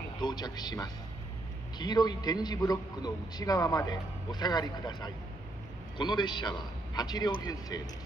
が到着します。黄色い点字ブロックの内側までお下がりください。この列車は8両編成です。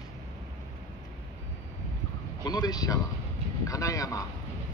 この列車は金山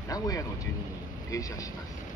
名古屋の順に停車します。